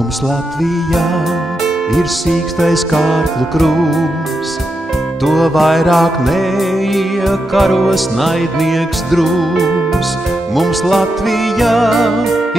Mums Latvijā ir sīkstais kārklu krūms, to vairāk neiekaros naidnieks drūms. Mums Latvijā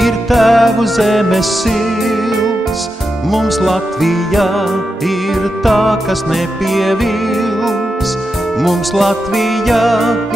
ir tēvu zemes silts, mums Latvijā ir tā, kas nepievils. Mums Latvijā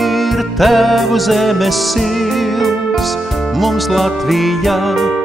ir tēvu zemes silts, mums Latvijā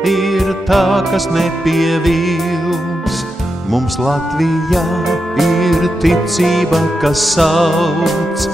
ir tā, kas nepievils. Mums Latvijā ir ticība, kas sauc,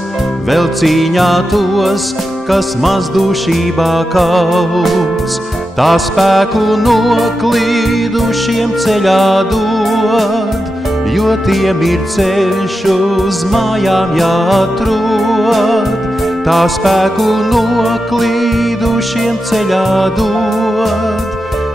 vēl cīņā tos, kas mazdušībā kauts, tā spēku noklīdušiem ceļā dod, jo tiem ir ceļš uz mājām jāatrod. Tā spēku noklīdušiem ceļā dod,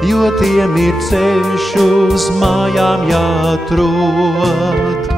jo tiem ir ceļš uz mājām jāatrod.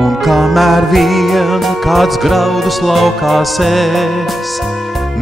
Un kamēr vien kāds graudus laukā sēs,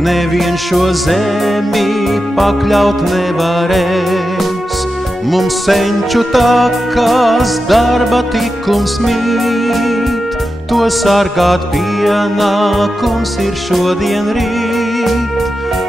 neviens šo zemi pakļaut nevarēs. Mums senču takās darba tikums mīt, to sargāt pienākums ir šodien rīt.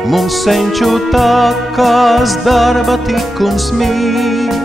Mums senču takās darba tikums mīt,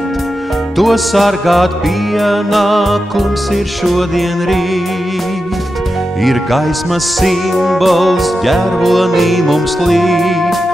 To sargāt pienākums ir šodien rīt. Ir gaismas simbols, ģervonī mums likts.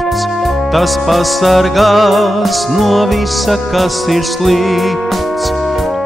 Tas pasargās no visa, kas ir slikts.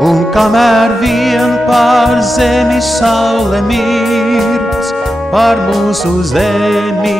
Un kamēr vien pār zemi saule mirts, par mūsu zemi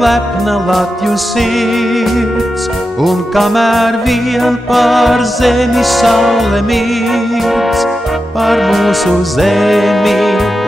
lepna Latviju sirds. Un kamēr vien pār zemi saule mirts, par mūsu zemi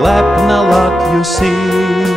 lepna Latviju sirds.